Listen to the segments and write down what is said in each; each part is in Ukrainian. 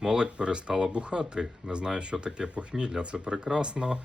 Молодь перестала бухати. Не знаю, що таке похмілля, це прекрасно.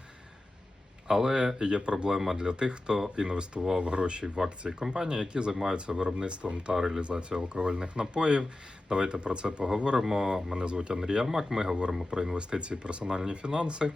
Але є проблема для тих, хто інвестував гроші в акції компанії, які займаються виробництвом та реалізацією алкогольних напоїв. Давайте про це поговоримо. Мене звуть Андрій Ярмак. Ми говоримо про інвестиції, персональні фінанси.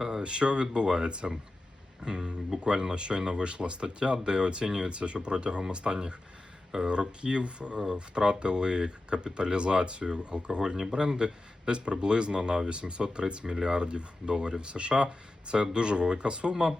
Е, Що відбувається? Буквально щойно вийшла стаття, де оцінюється, що протягом останніх років е, втратили капіталізацію алкогольні бренди десь приблизно на 830 мільярдів доларів США. Це дуже велика сума,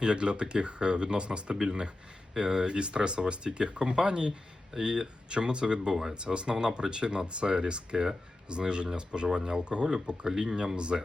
як для таких е, відносно стабільних е, і стресово стійких компаній. І чому це відбувається? Основна причина це різке зниження споживання алкоголю поколінням Z.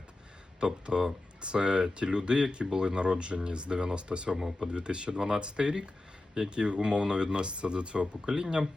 Тобто це ті люди, які були народжені з 97 по 2012 рік, які умовно відносяться до цього покоління.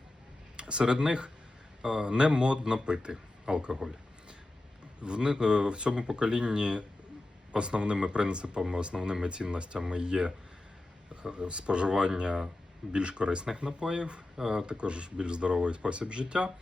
Серед них е, не модно пити алкоголь. Е, в цьому поколінні основними принципами, основними цінностями є е, споживання більш корисних напоїв, також більш здоровий спосіб життя.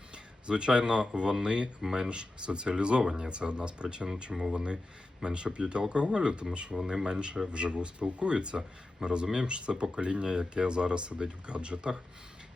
Звичайно, вони менш соціалізовані. Це одна з причин, чому вони менше п'ють алкоголю, тому що вони менше вживу спілкуються. Ми розуміємо, що це покоління, яке зараз сидить в гаджетах.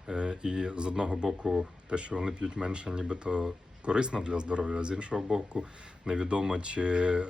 Е, І з одного боку, те, що вони п'ють менше, нібито корисно для здоров'я, а з іншого боку, невідомо чи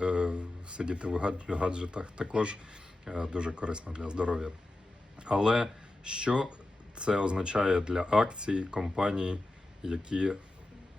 е, сидіти в гаджетах також е, дуже корисно для здоров'я. Але що це означає для акцій, компаній, які,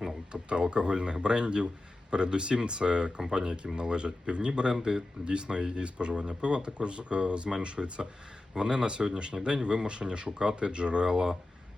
ну, тобто алкогольних брендів? Передусім, це компанії, яким належать пивні бренди. Дійсно, і споживання пива також е, зменшується. Вони на сьогоднішній день вимушені шукати джерела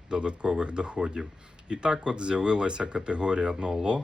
додаткових доходів. І так от з'явилася категорія no law,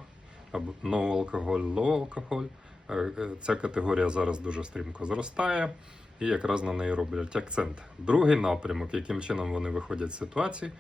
no alcohol, low alcohol. Е, е, Ця категорія зараз дуже стрімко зростає, і якраз на неї роблять акцент. Другий напрямок, яким чином вони виходять з ситуації,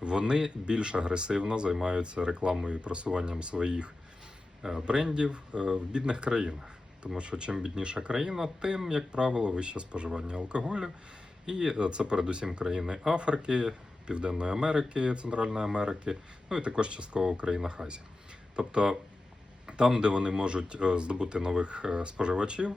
вони більш агресивно займаються рекламою і просуванням своїх е, брендів е, в бідних країнах. Тому що чим бідніша країна, тим, як правило, вище споживання алкоголю. І е, це передусім країни Африки, Південної Америки, Центральної Америки, ну і також частково в країнах Азії. Тобто там, де вони можуть здобути нових споживачів,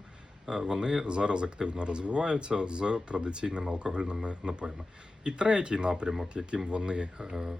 вони зараз активно розвиваються з традиційними алкогольними напоями. І третій напрямок, яким вони е,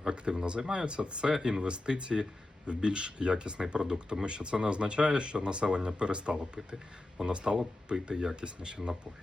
активно займаються, це інвестиції в більш якісний продукт, тому що це не означає, що населення перестало пити, воно стало пити якісніші напої.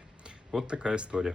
От така історія.